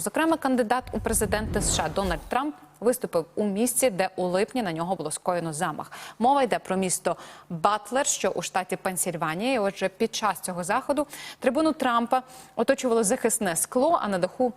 Зокрема, кандидат у президенти США Дональд Трамп виступив у місці, де у липні на нього було скоєно замах. Мова йде про місто Батлер, що у штаті Пенсільванія. І Отже, під час цього заходу трибуну Трампа оточувало захисне скло, а на даху.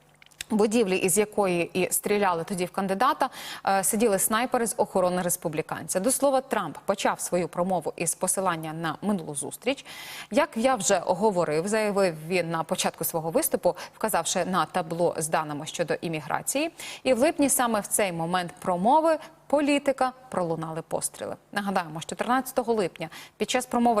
Будівлі, із якої і стріляли тоді в кандидата, е, сиділи снайпери з охорони республіканця. До слова, Трамп почав свою промову із посилання на минулу зустріч. Як я вже говорив, заявив він на початку свого виступу, вказавши на табло з даними щодо імміграції. І в липні саме в цей момент промови політика пролунали постріли. Нагадаємо, що 14 липня під час промови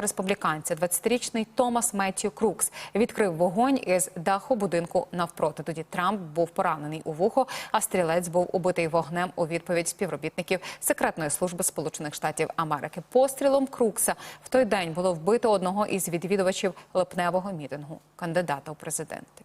республіканця 20-річний Томас Меттью Крукс відкрив вогонь із даху будинку навпроти. Тоді Трамп був поранений у вухо, а стрілець був убитий вогнем у відповідь співробітників секретної служби Сполучених Штатів Америки. Пострілом Крукса в той день було вбито одного із відвідувачів липневого мітингу кандидата у президенти.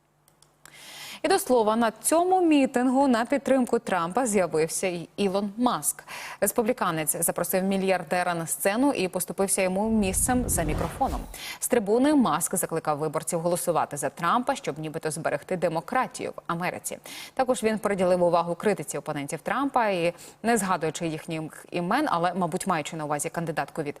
І до слова, на цьому мітингу на підтримку Трампа з'явився й Ілон Маск. Республіканець запросив мільярдера на сцену і поступився йому місцем за мікрофоном. З трибуни Маск закликав виборців голосувати за Трампа, щоб нібито зберегти демократію в Америці. Також він приділив увагу критиці опонентів Трампа і не згадуючи їхніх імен, але, мабуть, маючи на увазі кандидатку від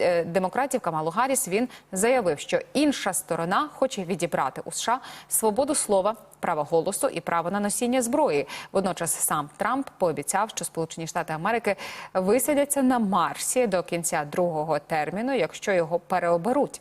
е, демократів Камалу Гарріс, він заявив, що інша сторона хоче відібрати у США свободу слова право голосу і право на носіння зброї. Водночас сам Трамп пообіцяв, що Сполучені Штати Америки висадяться на Марсі до кінця другого терміну, якщо його переоберуть.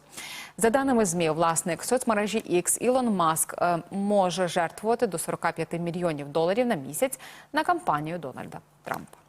За даними змі, власник соцмережі X Ілон Маск е, може жертвувати до 45 мільйонів доларів на місяць на кампанію Дональда Трампа.